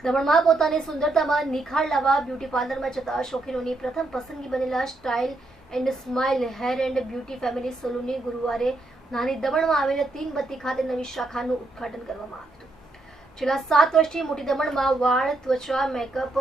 દમણમાં પોતાની સુંદરતામાં નિખાર લાવવા બ્યુટી પાર્લરમાં જતા શોખીનોની પ્રથમ પસંદગી બનેલા style and smile hair and beauty family સલૂનની ગુરુવારે નાની દમણમાં આવેલા તીન બત્તી ખાતે નવી શાખાનું ઉદ્ઘાટન કરવામાં આવ્યું છેલ્લા સાત વર્ષથી મોટી દમણમાં વાળ, ત્વચા, મેકઅપ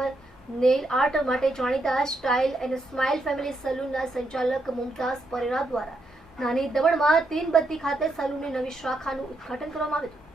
નેલ આર્ટ માટે જાણીતા સ્ટાઇલ એન્ડ સ્માઇલ ફેમિલી સલૂનના સંચાલક મુમતાઝ પરેરા દ્વારા નાની દમણમાં તીન બત્તી ખાતે સલૂનની નવી શાખાનું ઉદ્ઘાટન કરવામાં આવ્યું હતું.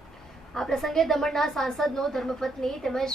આ પ્રસંગે દમણના સાંસદનો ધર્મપત્ની તેમજ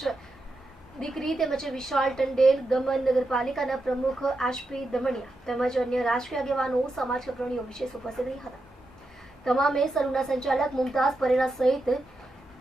દીકરી તેમજ વિશાલ ટંડેલ દમણ નગરપાલિકાના પ્રમુખ આશપી દમણિયા તેમજ અન્ય રાજકીય આગેવાનો, સમાજ અગ્રણીઓ વિશેષ ઉપસ્થિત હતા. તમામે સલૂનના સંચાલક મુમતાઝ પરેરા સહિત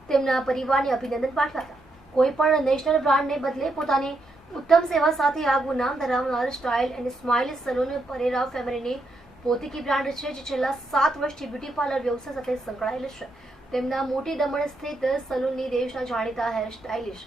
તેમના પરિવારને અભિનંદન પાઠવ્યા હતા. કોઈ પણ નેશનલ બ્રાન્ડને બદલે પોતાની ઉત્તમ સેવા સાથે આગવું નામ ધરાવનાર સ્ટાઇલ અને સ્માઇલ સલૂન પરેરા ફેમિલીની પોતીકી બ્રાન્ડ છે જે છેલ્લા સાત વર્ષથી બ્યુટી પાર્લર વ્યવસાય સાથે સંકળાયેલ છે. તેમના મોટી દમણ સ્થિત સલૂનની દેશના જાણીતા હેર સ્ટાઇલિશ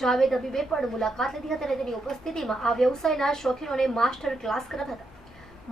જાવેદ અબીબે પણ મુલાકાત લીધી હતી અને તેની ઉપસ્થિતિમાં આ વ્યવસાયના શોખીનોને માસ્ટર ક્લાસ કરાતા હતા.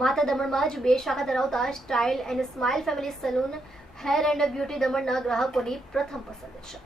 માતા દમણમાં જ બે શાખા ધરાવતા style and smile family salon, hair and beauty દમણના ગ્રાહકોની પ્રથમ પસંદ છે.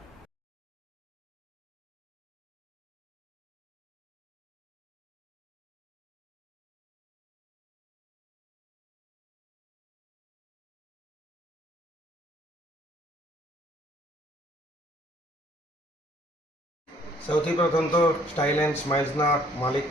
સૌથી પ્રથમ તો સ્ટાઇલ એન્ડ સ્માઇલ્સના માલિક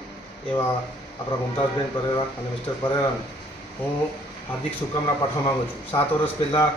એવા આપણા મુમતાઝબેન પરેરા અને મિસ્ટર પરેરાને. હું હાર્દિક શુભકામના પાઠવા માગું છું. સાત વર્ષ પહેલાં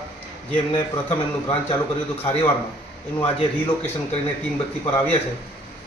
જે એમને પ્રથમ એમનું બ્રાન્ચ ચાલુ કર્યું હતું ખારીવારમાં, એનું આજે રીલોકેશન કરીને તીનબત્તી પર આવ્યા છે.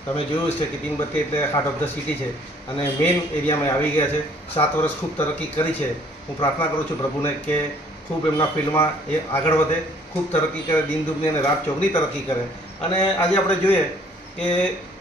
તમે જોયું છે કે તીનબત્તી એટલે હાર્ટ ઓફ ધ સિટી છે અને મેઇન એરિયામાં આવી ગયા છે. સાત વર્ષ ખૂબ તરક્કી કરી છે. હું પ્રાર્થના કરું છું પ્રભુને કે ખૂબ એમના ફિલ્ડમાં એ આગળ વધે, ખૂબ તરક્કી કરે દિન દુબની અને રાત ચોગની તરક્કી કરે. અને આજે આપણે જોઈએ કે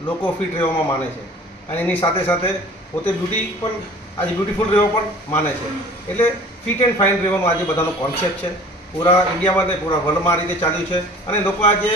લોકો ફિટ રહેવામાં માને છે. અને એની સાથે સાથે પોતે બ્યુટી પણ, આજે બ્યુટીફુલ રહેવા પણ માને છે. એટલે ફિટ એન્ડ ફાઇન રહેવાનું આજે બધાનો કોન્સેપ્ટ છે. પૂરા ઇન્ડિયામાં ને પૂરા વર્લ્ડમાં આ રીતે ચાલ્યું છે. અને લોકો આજે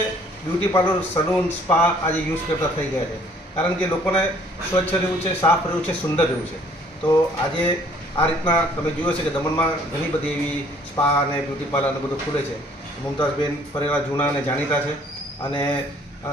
બ્યુટી પાર્લર સલૂન સ્પા આજે યુઝ કરતા થઈ ગયા છે. કારણ કે લોકોને સ્વચ્છ રહેવું છે, સાફ રહેવું છે, સુંદર રહેવું છે. તો આજે આ રીતના તમે જોયું છે કે દમણમાં ઘણી બધી એવી સ્પા અને બ્યુટી પાર્લર બધું ખુલે છે. મુમતાઝબેન ફરેલા જૂના અને જાણીતા છે. અને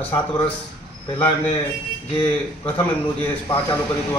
સાત વર્ષ પહેલાં એમને જે પ્રથમ એમનું જે સ્પા ચાલુ કર્યું હતું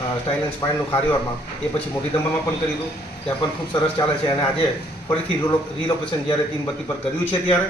આ સ્ટાઇલ એન્ડ સ્પાઇનનું ખારીવારમાં એ પછી મોટી દમણમાં પણ કરી હતું. ત્યાં પણ ખૂબ સરસ ચાલે છે અને આજે ફરીથી રીલોકેશન જ્યારે તીન બત્તી પર કર્યું છે ત્યારે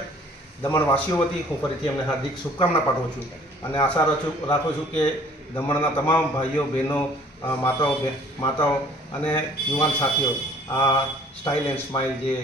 દમણવાસીઓ વતી હું ફરીથી એમને હાર્દિક શુભકામના પાઠવું છું અને આશા રાખું રાખું છું કે દમણના તમામ ભાઈઓ, બહેનો માતાઓ માતાઓ અને યુવાન સાથીઓ આ સ્ટાઇલ એન્ડ સ્માઇલ જે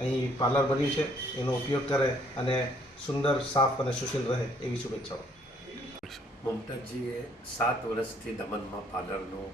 અહીં પાર્લર બન્યું છે, એનો ઉપયોગ કરે અને સુંદર, સાફ અને સુશીલ રહે એવી શુભેચ્છાઓ. મમતાજીએ સાત વર્ષથી દમણમાં પાર્લરનું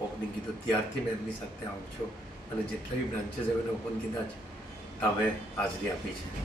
ઓપનિંગ કીધું ત્યારથી મેં એમની સાથે આવું છું અને જેટલા બી બ્રાન્ચીસ એમને ઓપન કીધા છે અમે હાજરી આપી છે.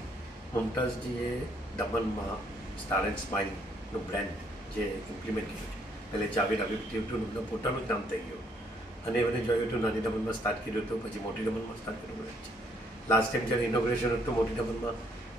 મુમતાઝજીએ દમણમાં સ્ટાર એન્ડ સ્માઇલનું બ્રાન્ડ જે ઇમ્પ્લિમેન્ટ કર્યું છે. પહેલે જાવેદ હતું એમનું પોતાનું જ નામ થઈ ગયું. અને એમને જોયું હતું, નાની દમણમાં સ્ટાર્ટ કર્યું હતું, પછી મોટી દમણમાં સ્ટાર્ટ કર્યું બ્રાન્ચ લાસ્ટ ટાઈમ જ્યારે ઇનોગ્રેશન હતું, મોટી દમણમાં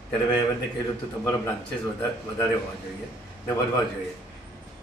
ત્યારે મેં એમને કહ્યું હતું, તમારા બ્રાન્ચીસ વધારે વધારે હોવા જોઈએ ને વધવા જોઈએ.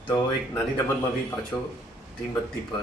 તો એક નાની રમતમાં બી પાછો તીનબત્તી પર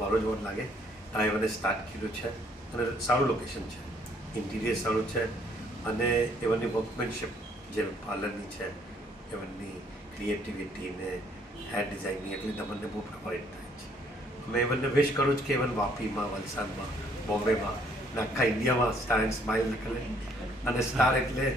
મારો જ વોટ લાગે. આ એમને સ્ટાર્ટ કર્યું છે અને સારું લોકેશન છે. ઇન્ટિરિયર સારું છે અને એવનની વર્કમેનશીપ જે પાર્લરની છે એવનની ક્રિએટિવિટી ને હેર ડિઝાઇનની એટલે તમને બહુ પ્રભાવિત થાય છે. અમે એવનને વિશ કરું છું કે એવન વાપીમાં, વલસાડમાં, બોમ્બેમાં આખા ઇન્ડિયામાં સ્ટાર એન્ડ સ્માઇલ નીકળે અને સ્ટાર એટલે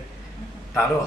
તારો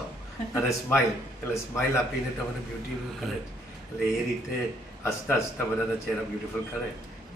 અને સ્માઇલ એટલે સ્માઇલ આપીને તમને બ્યુટીફુલ કરે. એટલે એ રીતે હસતા હસતા બધાના ચહેરા બ્યુટિફુલ કરે.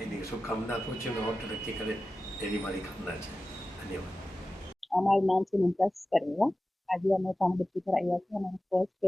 એની શુભકામના આપું છું નવો તરક્કી કરે એવી મારી કામના છે. ધન્યવાદ. અમારું નામ છે મુમતાઝ પરેરા આજે અમે પાણીપટ્ટી પર આવ્યા છીએ. અમારું ફર્સ્ટ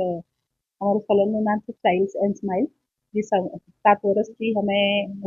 અમારું સલૂનનું નામ છે સ્ટાઇલ્સ એન્ડ સ્માઇલ જે સાત વર્ષથી અમે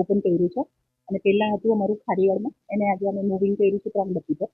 ઓપન કર્યું છે. અને પહેલાં હતું અમારું ખારીવાડમાં એને આજે અમે મૂવિંગ કર્યું છે ત્રણબત્તી પર.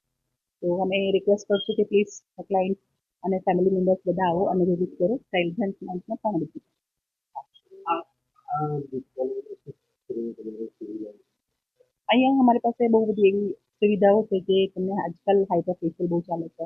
તો અમે રિક્વેસ્ટ કરશું કે પ્લીઝ ક્લાયન્ટ અને ફેમિલી મેમ્બર્સ બધા આવો અને વિઝિટ કરો સ્ટાઇલ્સ એન્ડ સ્માઇલ્સમાં ત્રણબત્તી અહીંયા અમારી પાસે બહુ બધી એવી સુવિધાઓ છે જે તમને આજકાલ હાઇપર ફેશિયલ બહુ ચાલે છે.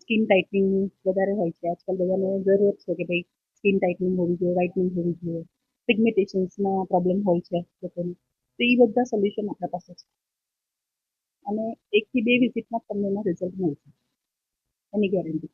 સ્કિન ટાઇટનિંગ વધારે હોય છે. આજકાલ બધાને જરૂરત છે કે ભાઈ સ્કિન ટાઇટનિંગ હોવી જોઈએ વ્હાઇટનિંગ હોવી જોઈએ પિગમેન્ટેશન્સના પ્રોબ્લેમ હોય છે લોકોને. તો એ બધા સોલ્યુશન આપણા પાસે છે. અને એકથી બે વિઝિટમાં તમને એના રિઝલ્ટ મળશે. એની ગેરંટી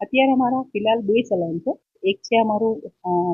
અત્યારે અમારા ફિલહાલ બે સલૂન છે. એક છે અમારું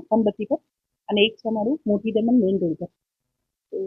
પનબત્તી પર અને એક છે અમારું મોટી દમણ મેઇન રોડ પર તો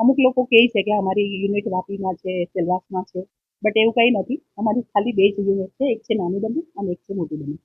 અમુક લોકો કહે છે કે અમારી યુનિટ વાપીમાં છે સેલવાસમાં છે બટ એવું કંઈ નથી. અમારી ખાલી બે જ યુનિટ છે. એક છે નાની દમણ અને એક છે મોટી દમણ.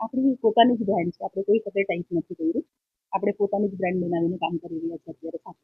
આપણી પોતાની જ બ્રાન્ડ છે. આપણે કોઈ સાથે ટાઈપ નથી કર્યું. આપણે પોતાની જ બ્રાન્ડ બનાવીને કામ કરી રહ્યા છીએ અત્યારે સાત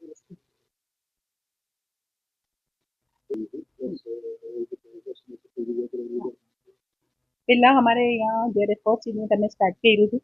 પહેલા અમારે અહીંયા જ્યારે ફર્સ્ટ યુનિટ અમે સ્ટાર્ટ કર્યું હતું,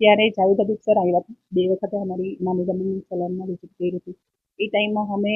ત્યારે જાવેદ અબીબ સર આવ્યા હતા. બે વખતે અમારી નાની દમણની સલનમાં વિઝિટ કર્યું હતું. એ ટાઈમમાં અમે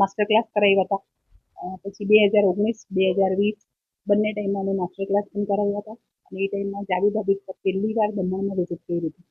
માસ્ટર ક્લાસ કરાવ્યા હતા. પછી બે હજાર ઓગણીસ, બે હજાર વીસ બંને ટાઈમમાં અમે માસ્ટર ક્લાસ પણ કરાવ્યા હતા. અને એ ટાઈમમાં જાવેદ અબીબ સર પહેલી વાર દમણમાં વિઝિટ કર્યું હતું.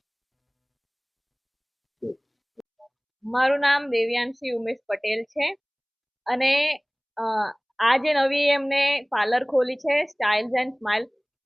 મારું નામ દેવ્યાંશી ઉમેશ પટેલ છે. અને આ જે નવી એમને પાર્લર ખોલી છે સ્ટાઇલ્સ એન્ડ સ્માઇલ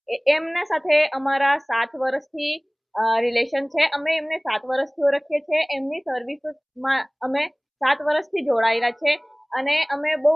એમના સાથે અમારા સાત વર્ષથી રિલેશન છે. અમે એમને સાત વર્ષથી ઓળખીએ છીએ. એમની સર્વિસમાં અમે સાત વર્ષથી જોડાયેલા છે. અને અમે બહુ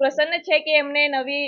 પ્રસન્ન છે કે એમને નવી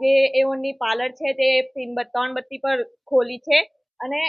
જે એઓની પાર્લર છે તે ત્રણ બત્તી પર ખોલી છે. અને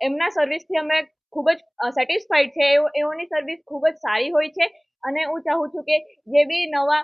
એમના સર્વિસથી અમે ખૂબ જ સેટિસ્ફાઈડ છે. એઓ- એઓની સર્વિસ ખૂબ જ સારી હોય છે. અને હું ચાહું છું કે જે બી નવા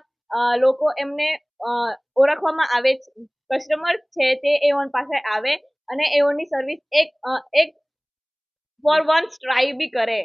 લોકો એમને ઓળખવામાં આવે કસ્ટમર છે તે એઓન પાસે આવે અને એઓની સર્વિસ એક એક ફોર વન ટ્રાય બી કરે.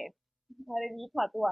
મારે નહીં થતું